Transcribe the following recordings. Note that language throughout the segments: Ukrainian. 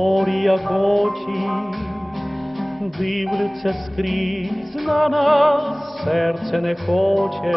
зорі, як очі, дивляться скрізь на нас, серце не хоче,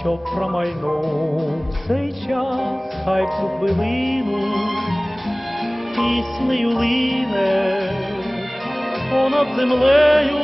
щоб промайнув цей час, хай цю хвилину піснею лине понад землею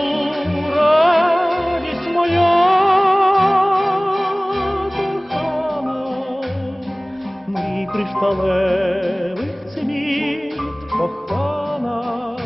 мій кришталевих цвіт кохана,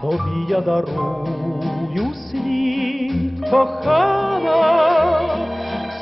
тобі я дарую світ кохана,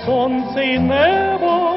сонце і небо,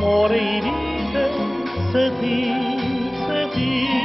море і вітер, це ти, це ти.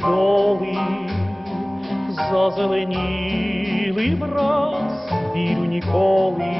Доли зазеленіли враз, вірю ніколи,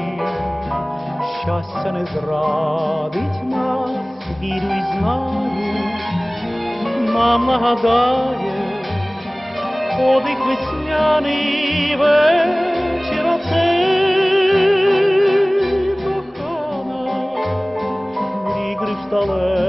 щастя не зрадить нас, вірю і знаю, нам нагадає подих весняний вечір оцей, кохана, мрій кришталевих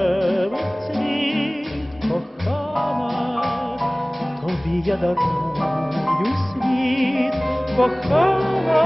я дарую світ, кохана,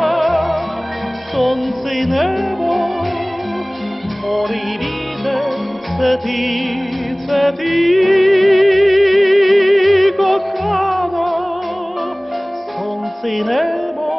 сонце і небо, море і вітер, це ти, це ти, кохана, сонце й небо,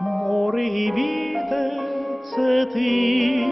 море і вітер, це ти.